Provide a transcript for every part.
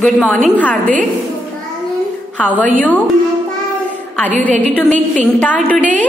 Good morning, Hardik. How are you? Are you ready to make pink tie today?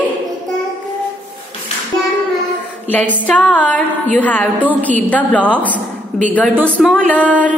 Let's start. You have to keep the blocks bigger to smaller.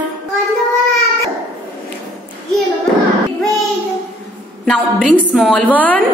Now bring small one.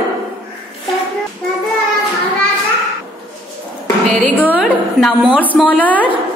Very good. Now more smaller.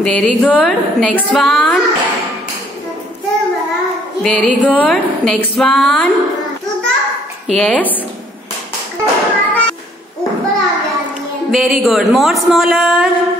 Very good. Next one. Very good. Next one. Yes. Very good. More smaller.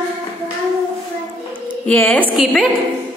Yes, keep it.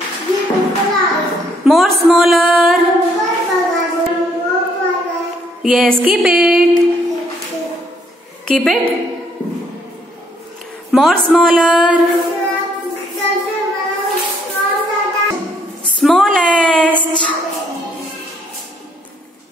More smaller. Yes, keep it. Keep it. More smaller.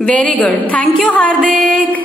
Very good. Thank you, Hardik.